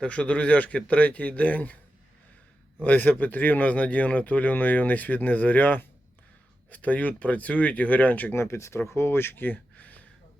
Так що, друзяшки, третій день. Леся Петрівна з Надією Анатоліївною не світ не зоря. Встають, працюють, Ігорянчик на підстраховочці.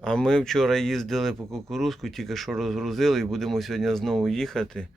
А ми вчора їздили по кукурузку, тільки що розгрузили і будемо сьогодні знову їхати.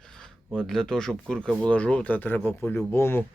От для того, щоб курка була жовта, треба по-любому.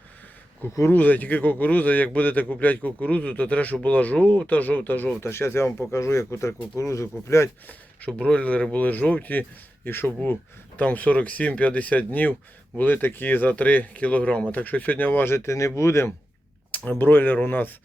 Кукуруза, тільки кукуруза, як будете купляти кукурузу, то треба, щоб була жовта, жовта, жовта. Зараз я вам покажу, яку треба кукурузу купляти, щоб бройлери були жовті і щоб у- там 47-50 днів були такі за 3 кг. Так що сьогодні важити не будемо. Бройлер у нас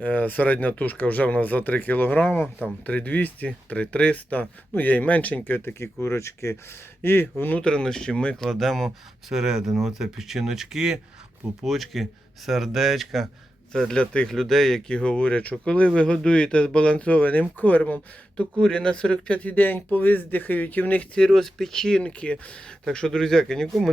е, середня тушка вже у нас за 3 кг, там 3200, 3300, ну є і меншенькі такі курочки. І внутрішні ми кладемо всередину. Оце печіночки, пупочки, сердечка. Це для тих людей, які говорять, що коли ви годуєте збалансованим кормом, то курі на 45-й день повиздихають і в них цироз печінки. Так що, друзяки, нікому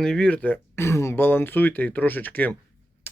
не вірте, балансуйте і трошечки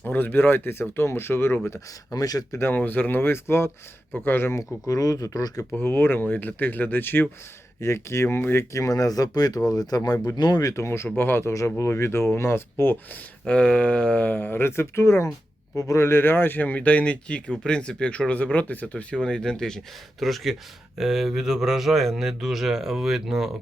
розбирайтеся в тому, що ви робите. А ми зараз підемо в зерновий склад, покажемо кукурудзу, трошки поговоримо. І для тих глядачів, які, які мене запитували, це, мабуть, нові, тому що багато вже було відео у нас по е, рецептурам. По бройлерячим, да й не тільки. В принципі, якщо розібратися, то всі вони ідентичні. Трошки е, відображає, не дуже видно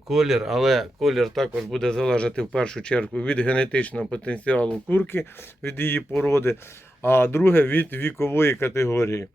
колір, але колір також буде залежати в першу чергу від генетичного потенціалу курки, від її породи, а друге від вікової категорії.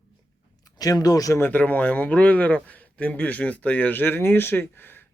Чим довше ми тримаємо бройлера, тим більш він стає жирніший,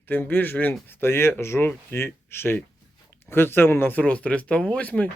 тим більш він стає жовтіший. Це у нас рост 308,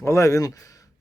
але він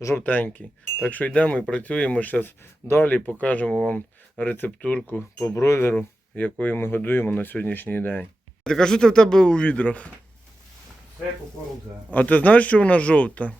жовтенький. Так що йдемо і працюємо зараз далі. Покажемо вам рецептурку по бройлеру, якою ми годуємо на сьогоднішній день. Так а що це в тебе у відрах? Це кукурудза. А ти знаєш, що вона жовта?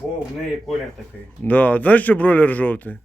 Бо в неї колір такий. Да. Знаєш, що бройлер жовтий?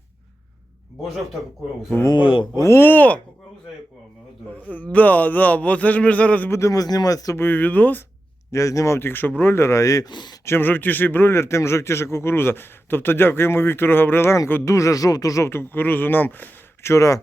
Бо жовта кукурудза. Во, Бо- во! це Кукурудза, яку ми годуємо. Да, да, бо це ж ми зараз будемо знімати з тобою відос. Я знімав тільки що бройлера, і чим жовтіший бройлер, тим жовтіша кукуруза. Тобто дякуємо Віктору Гавриленко. Дуже жовту-жовту кукурузу нам вчора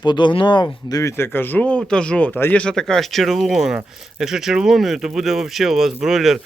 подогнав. Дивіться, яка жовта-жовта. А є ще така аж червона. Якщо червоною, то буде взагалі у вас бройлер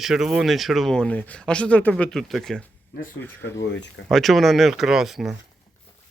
червоний-червоний. А що це в тебе тут таке? Несучка двоєчка. А чого вона не красна?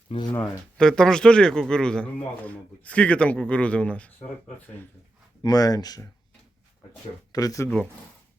Не знаю. Та там ж теж є кукуруза. Ну мало, мабуть. Скільки там кукурузи у нас? 40%. Менше. А що? 32.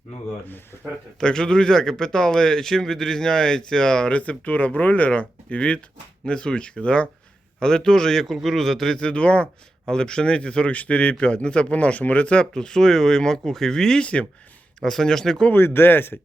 Ну ладно, тепер ти. Так що, друзяки, питали, чим відрізняється рецептура бройлера і від несучки. Да? Але теж є кукуруза 32, але пшениці 44,5. Ну це по нашому рецепту. Соєвої макухи 8, а соняшникової 10.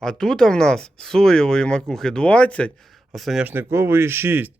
А тут в нас соєвої макухи 20, а соняшникової 6.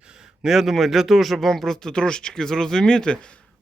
Ну я думаю, для того, щоб вам просто трошечки зрозуміти,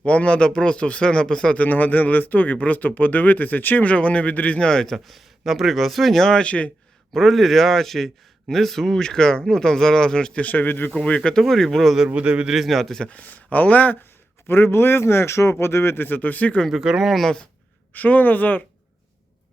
вам треба просто все написати на один листок і просто подивитися, чим же вони відрізняються. Наприклад, свинячий, бройлерячий, несучка. Ну там залежності ще від вікової категорії бройлер буде відрізнятися. Але приблизно, якщо подивитися, то всі комбікорма у нас. Що Назар?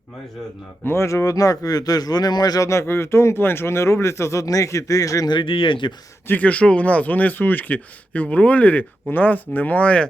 Майже однаково. Майже однакові. Тож вони майже однакові в тому плані, що вони робляться з одних і тих же інгредієнтів. Тільки що у нас вони сучки. І в бройлері у нас немає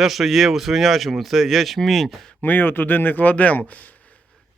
те, що є у свинячому, це ячмінь. Ми його туди не кладемо.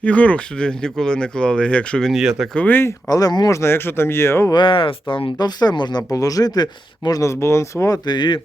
І горох сюди ніколи не клали, якщо він є таковий. Але можна, якщо там є овес, там, та все можна положити, можна збалансувати і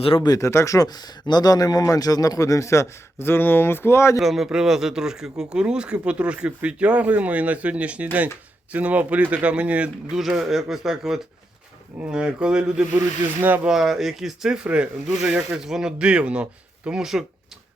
зробити. Так що на даний момент зараз знаходимося в зерновому складі. Ми привезли трошки кукурузки, потрошки підтягуємо. І на сьогоднішній день цінова політика мені дуже якось так от. М, Коли люди беруть із неба якісь цифри, дуже якось воно дивно. Тому що,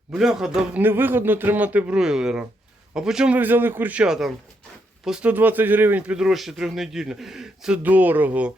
бляха, да невигодно тримати бройлера. А по чому ви взяли курча там? По 120 гривень підрожче трьохнедільно. Це дорого.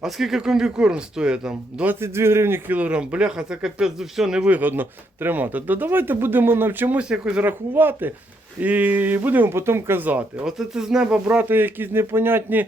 А скільки комбікорм стоїть там? 22 гривні кілограм. Бляха, це капець, все невигодно тримати. Да давайте будемо навчимося якось рахувати і будемо потім казати. Оце це з неба брати якісь непонятні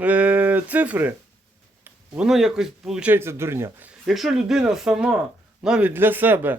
е, цифри, воно якось виходить дурня. Якщо людина сама навіть для себе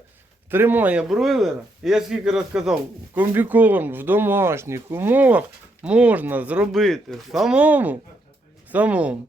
тримає бройлера, і я скільки раз казав, комбікорм в домашніх умовах можна зробити самому. самому.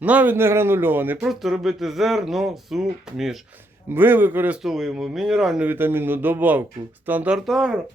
Навіть не гранульований, просто робити зерно суміш. Ми використовуємо мінеральну вітамінну добавку стандарт Агро.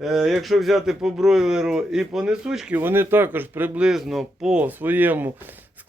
Е, якщо взяти по бройлеру і по несучки, вони також приблизно по своєму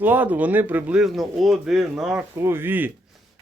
складу вони приблизно одинакові,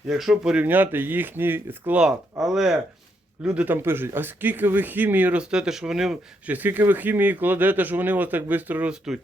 якщо порівняти їхній склад. Але люди там пишуть, а скільки ви хімії ростете, що вони, чи скільки ви хімії кладете, що вони у вас так швидко ростуть.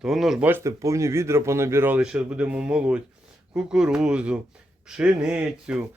То воно ж, бачите, повні відра понабирали, зараз будемо молоть. Кукурузу, пшеницю,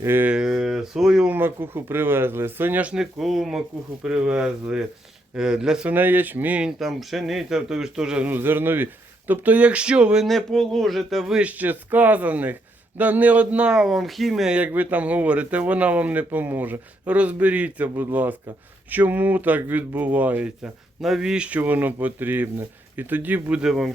е, соєву макуху привезли, соняшникову макуху привезли, е, для свиней ячмінь, там, пшениця, то ж теж ну, зернові. Тобто, якщо ви не положите вище сказаних, да не одна вам хімія, як ви там говорите, вона вам не поможе. Розберіться, будь ласка, чому так відбувається, навіщо воно потрібне. І тоді буде вам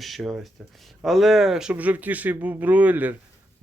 щастя. Але щоб жовтіший був бройлер,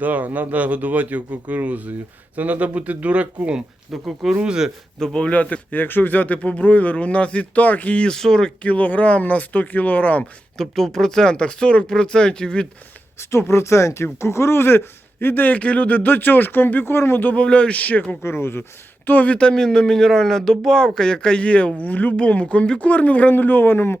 да, треба годувати його кукурузою. Це треба бути дураком до кукурузи додати. Якщо взяти по бройлеру, у нас і так її 40 кг на 100 кг. Тобто в процентах 40% від 100% кукурузи. І деякі люди до цього ж комбікорму додають ще кукурузу. То вітамінно-мінеральна добавка, яка є в будь-якому комбікормі в гранульованому,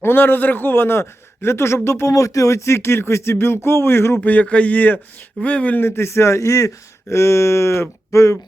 вона розрахована для того, щоб допомогти оцій кількості білкової групи, яка є, вивільнитися і е,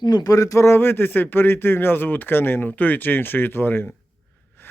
ну, перетворитися і перейти в м'язову тканину тої чи іншої тварини.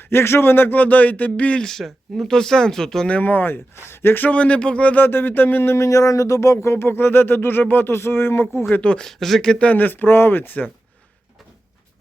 Якщо ви накладаєте більше, ну то сенсу то немає. Якщо ви не покладаєте вітамінну мінеральну добавку, а покладете дуже багато своєї макухи, то ЖКТ не справиться.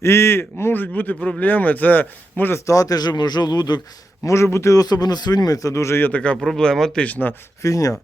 І можуть бути проблеми. Це може стати жолудок, може бути особливо свиньми. Це дуже є така проблематична фігня.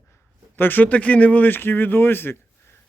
Так що такий невеличкий відосик,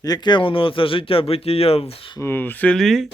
яке воно це життя битія в, в селі.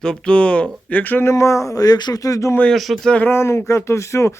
Тобто, якщо нема, якщо хтось думає, що це гранулка, то все,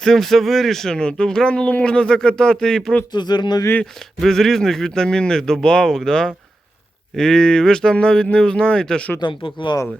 цим все вирішено, то в гранулу можна закатати і просто зернові без різних вітамінних добавок. Да? І ви ж там навіть не узнаєте, що там поклали.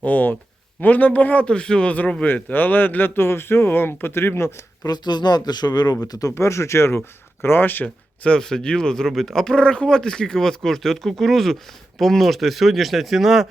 От. Можна багато всього зробити, але для того всього вам потрібно просто знати, що ви робите. То в першу чергу краще це все діло зробити. А прорахувати, скільки у вас коштує. От кукурузу помножте. Сьогоднішня ціна,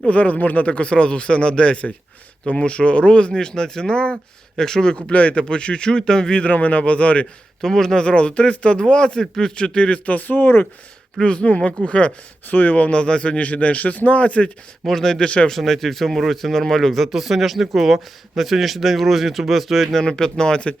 ну зараз можна так одразу все на 10. Тому що рознічна ціна, якщо ви купляєте по чуть-чуть там відрами на базарі, то можна зразу 320 плюс 440. Плюс ну, макуха соєва в нас на сьогоднішній день 16, можна і дешевше знайти в цьому році нормальок. Зато соняшникова на сьогоднішній день в розницю буде стоїть, мабуть, 15.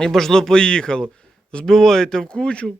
І пошло поїхало. Збиваєте в кучу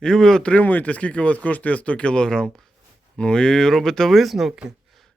і ви отримуєте, скільки у вас коштує 100 кг. Ну і робите висновки.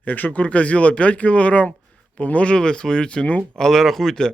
Якщо курка з'їла 5 кг, помножили свою ціну, але рахуйте,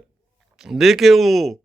ДКУ,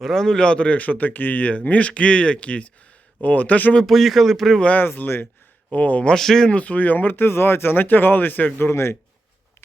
гранулятор, якщо такий є, мішки якісь. О, те, що ви поїхали, привезли. О, машину свою, амортизація, натягалися як дурний.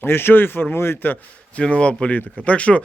І що і формується цінова політика. Так що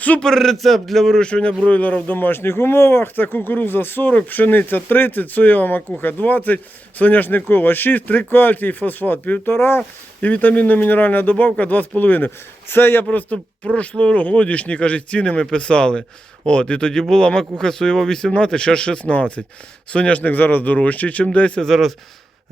супер рецепт для вирощування бройлера в домашніх умовах. Це кукуруза 40, пшениця 30, соєва макуха 20, соняшникова 6, трикальцій, фосфат 1,5 і вітамінно-мінеральна добавка 2,5. Це я просто прошлогодішні, каже, ціни ми писали. От, і тоді була макуха соєва 18, ще 16. Соняшник зараз дорожчий, ніж 10. Зараз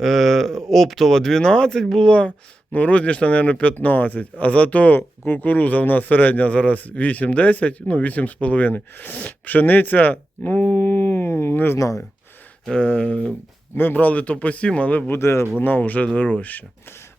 е, оптова 12 була, ну рознічна, мабуть, 15. А зато кукуруза в нас середня зараз 8-10, ну 8,5. Пшениця, ну, не знаю. Е, ми брали то по 7, але буде вона вже дорожча.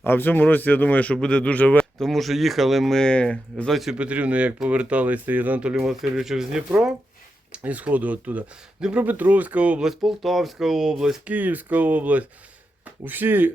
А в цьому році я думаю, що буде дуже весело, тому що їхали ми з Лесією Петрівною, як поверталися із Анатолієм Васильовичем з Дніпра, із сходу оттуда. Дніпропетровська область, Полтавська область, Київська область. У всі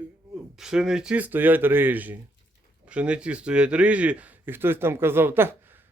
пшениці стоять рижі. Пшениці стоять рижі, і хтось там казав, та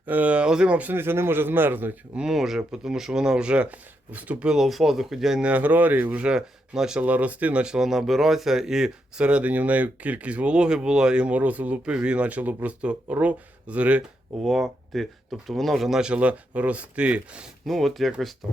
е, озима пшениця не може змерзнути. Може, тому що вона вже вступила у фазу ходяння аграрії, вже почала рости, почала набиратися, і всередині в неї кількість вологи була, і мороз лупив, і почало просто розривати. Тобто вона вже почала рости. Ну, от якось так.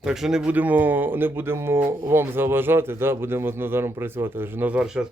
Так що не будемо, не будемо вам заважати, да? будемо з Назаром працювати. Вже Назар зараз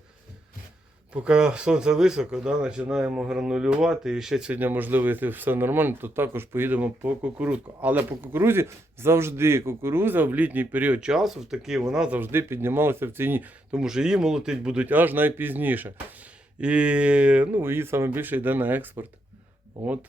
поки сонце високо, да, починаємо гранулювати. І ще сьогодні, можливо, якщо все нормально, то також поїдемо по кукурудку. Але по кукурузі завжди кукуруза в літній період часу, в такий вона завжди піднімалася в ціні, тому що її молотить будуть аж найпізніше. І ну, її саме більше йде на експорт. От,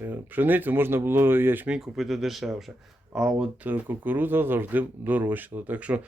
е, пшеницю можна було ячмінь купити дешевше. А от е, кукурудза завжди дорожчала. Так що,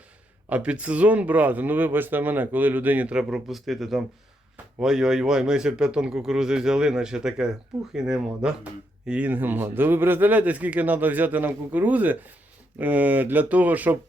а під сезон брати, ну вибачте мене, коли людині треба пропустити там вай-вай-вай, ми ще 5 тонн кукурудзи взяли, наче таке пух і нема, да? Її нема. То ви представляєте, скільки треба взяти нам кукурудзи е, для того, щоб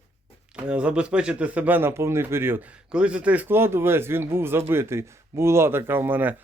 е, забезпечити себе на повний період. Коли цей склад увесь він був забитий, була така в мене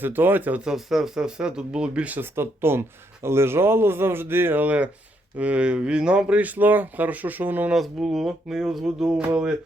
ситуація, оце все, все, все, тут було більше 100 тонн лежало завжди, але війна прийшла, хорошо, що воно у нас було, ми його згодовували.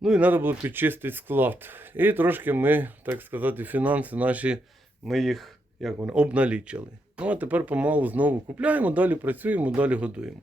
Ну і треба було підчистити склад. І трошки ми, так сказати, фінанси наші, ми їх як вони, обналічили. Ну а тепер помалу знову купляємо, далі працюємо, далі годуємо.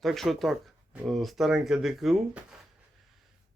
Так що так, е, стареньке ДКУ.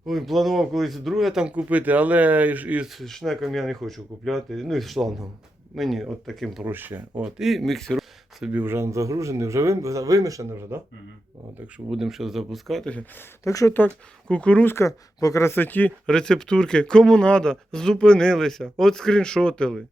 Ой, планував колись друге там купити, але із шнеком я не хочу купляти. Ну і з шлангом. Мені от таким проще. От. І міксер собі вже загружений, вже вим- вимішаний вже, так? Да? О, так що будемо ще запускатися. Так що так, кукурузка по красоті, рецептурки, кому треба, зупинилися, от скріншотили.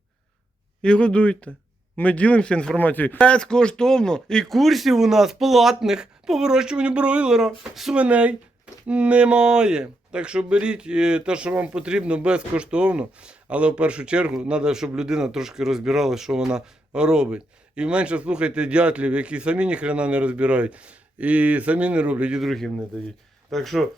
І годуйте. Ми ділимося інформацією безкоштовно. І курсів у нас платних по вирощуванню бройлера, свиней немає. Так що беріть е, те, що вам потрібно, безкоштовно. Але в першу чергу треба, щоб людина трошки розбирала, що вона робить. І менше слухайте дятлів, які самі ніхрена не розбирають. І самі не роблять, і другим не дають. Так що,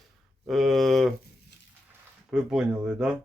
е, ви поняли? Да?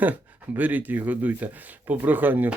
Беріть і годуйте. По проханню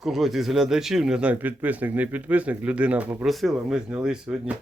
когось із глядачів, не знаю, підписник, не підписник, людина попросила, ми зняли сьогодні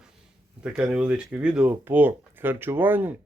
таке невеличке відео по харчуванню,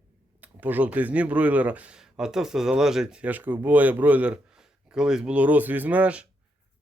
по жовтизні бройлера. А це все залежить, я ж кажу, буває бройлер, колись було роз візьмеш,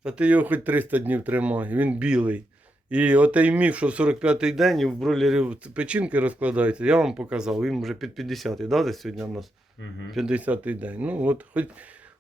а ти його хоч 300 днів тримай, він білий. І отей міф, що в 45-й день і в бройлерів печінки розкладаються, я вам показав, він вже під 50-й, да, десь сьогодні у нас? Мгм. 50-й день. Ну от хоч,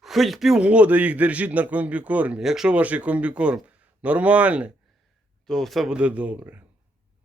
хоч півгода їх держіть на комбікормі. Якщо ваш комбікорм нормальний, то все буде добре.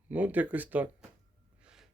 Ну, от якось так.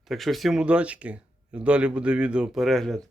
Так що всім удачки. Далі буде відео перегляд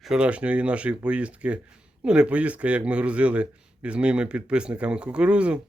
вчорашньої нашої поїздки. Ну, не поїздка, як ми грузили із моїми підписниками кукурузу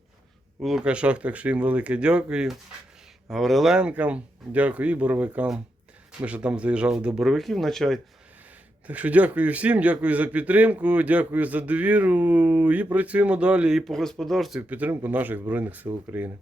у Лукашах. Так що їм велике дякую. Гавриленкам, дякую і боровикам. Ми ще там заїжджали до боровиків на чай. Так що дякую всім, дякую за підтримку, дякую за довіру. І працюємо далі і по господарству, і в підтримку наших Збройних сил України.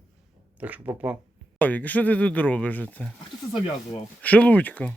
Так що папа. Славік, що ти тут робиш? Оце? А хто це зав'язував? Шелудько.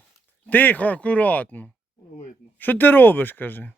Тихо, акуратно. Видно. Що ти робиш, каже?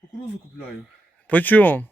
Кукурузу купляю. По чому?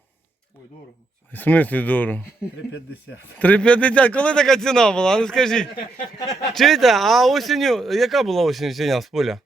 Ой, дорого. В смислі дорого? 3,50. 3,50. Коли така ціна була? Ну скажіть. Чуєте, а осінню, яка була осінь ціна з поля?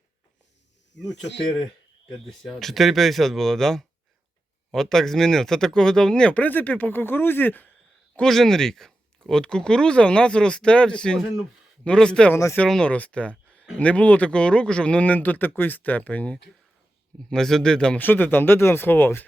Ну, 4,50. 4,50 було, так? Да? От так змінив. Це такого давно. Ні, в принципі, по кукурузі кожен рік. От кукуруза в нас росте в. Кожен, ну, Ну росте, вона все одно росте. Не було такого року, щоб ну не до такої степені. На сюди там. Що ти там? Де ти там сховався?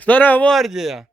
Стара гвардія!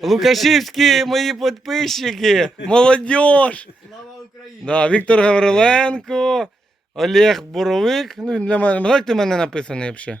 Лукашівські мої підписчики! Молодіж! Слава Україні! Да, Віктор Гавриленко, Олег Боровик. Ну, для мене. Як ти в мене написаний взагалі?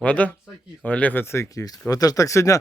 Вода? Олег Оцейківський. Оце ж так сьогодні.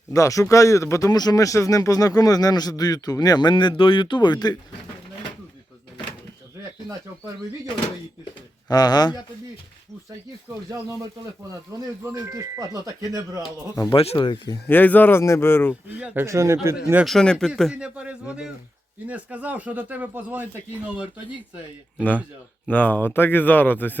Да, шукаю, бо тому що ми ще з ним познайомилися, мабуть, що до Ютубу. Ні, ми не до Ютуба, і ти. На Ютубі познайомилися. Вже як ти почав перше відео твої пішли, Ага. я тобі у Сайківського взяв номер телефона, дзвонив, дзвонив, ти ж падло так і не брало. А бачили який? Я і зараз не беру. Я Якщо це- не а під- тоді якщо не Сайківський підпи- не перезвонив і не сказав, що до тебе позвонить такий номер, тоді це є. Да. Взяв. Да, отак і зараз. Ось.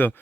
о.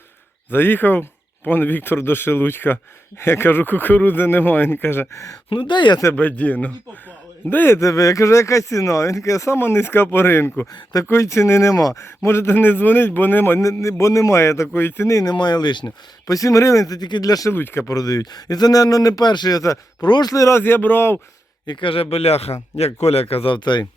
Заїхав пан Віктор до Шелудька. Я кажу, кукурудзи немає. Він каже, ну де я тебе діну? І попали. Де я тебе? Я кажу, яка ціна? Він каже, сама низька по ринку. Такої ціни нема. Можете не дзвонити, бо немає, не, не- бо немає такої ціни і немає лишнього. По 7 гривень це тільки для шелудька продають. І це, мабуть, не перший. Це прошлий раз я брав. І каже, бляха, як Коля казав цей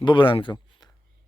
Бобренко.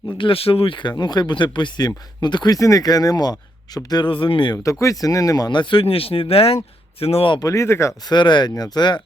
Ну для шелудька, ну хай буде по 7. Ну такої ціни каже, нема, щоб ти розумів. Такої ціни нема. На сьогоднішній день цінова політика середня. Це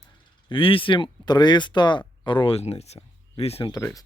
8300 розниця. 8300.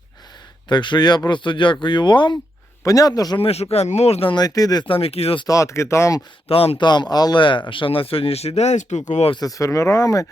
Так що я просто дякую вам. Понятно, що ми шукаємо, можна знайти десь там якісь остатки, там, там, там. Але ще на сьогоднішній день спілкувався з фермерами,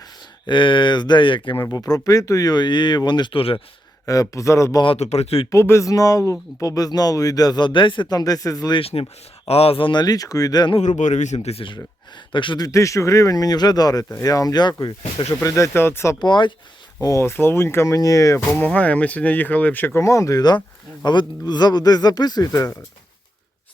е, з деякими, бо пропитую, і вони ж теж е, зараз багато працюють по безналу. По безналу йде за 10, там 10 з лишнім, а за налічку йде, ну, грубо говоря, 8 тисяч гривень. Так що тисячу гривень мені вже дарите. Я вам дякую. Так що прийдеться отсапати. О, Славунька мені допомагає. Ми сьогодні їхали ще командою, так? Да? А ви за- десь записуєте?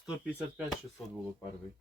155-600 було перший.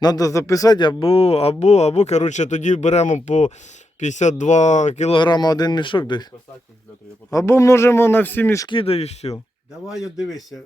Треба записати або, або, або, коротше, тоді беремо по 52 кілограма один мішок десь. Писати для того, я потім- Або множимо на всі мішки, да і все. Давай от дивися,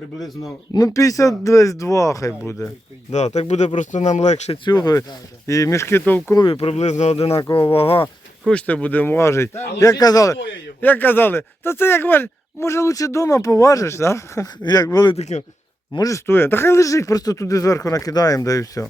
приблизно. Ну 52 хай буде. Да, так буде просто нам легше цього. Да, да, да. І мішки толкові, приблизно одинакова вага. Хочете, будемо важити. Як казали, як казали, та це як важ, може лучше вдома поважиш, да? Як були такі. Може стоїть. Та хай лежить, просто туди зверху накидаємо, да і все.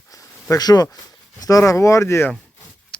Так що, стара гвардія.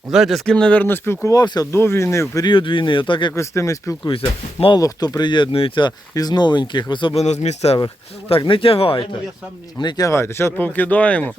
Знаєте, з ким, мабуть, спілкувався до війни, в період війни, отак якось з тими спілкуюся. Мало хто приєднується із новеньких, особливо з місцевих. Так, не тягайте. не- тягайте. Зараз повкидаємо.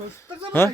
Так.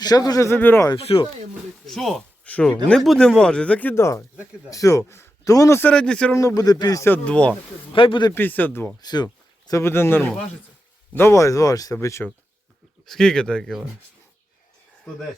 Зараз уже забираю, все. Що? Що? Не будемо важити, закидай. Закидай. Все. То воно середнє все одно буде 52. Хай буде 52. Все. Це буде нормально. Давай, зважся, бичок. Скільки так кіло? 110.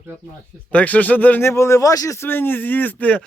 115. Так що що повинні були ваші свині з'їсти,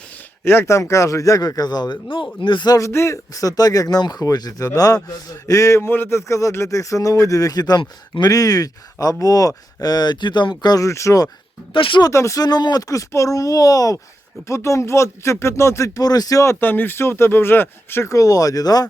як там кажуть, як ви казали? Ну, не завжди все так, як нам хочеться. Да? І можете сказати для тих свиноводів, які там мріють, або е, ті там кажуть, що та що там свиноматку спарував, потім 20, 15 поросят там і все в тебе вже в шоколаді. Да?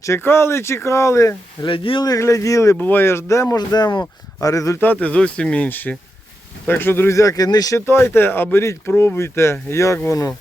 Чекали, чекали, гляділи, гляділи, буває ждемо, ждемо, а результати зовсім інші. Так що, друзяки, не вважайте, а беріть, пробуйте, як воно.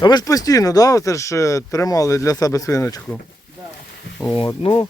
А ви ж постійно, да, оце ж е, тримали для себе свиночку? Да. От, ну.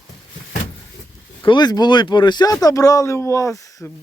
Колись було і поросята брали у вас,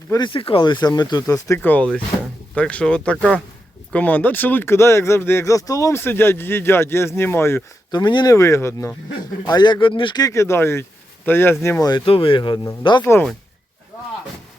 пересікалися ми тут, а стикалися. Так що от така команда. От Шелудько, да, як завжди, як за столом сидять, їдять, я знімаю, то мені не вигодно. А як от мішки кидають, то я знімаю, то вигодно. Да, Славонь?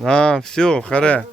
А, все, харе.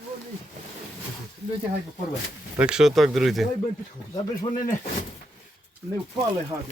Так що так, друзі. Дай би. Аби ж вони не, впали гади.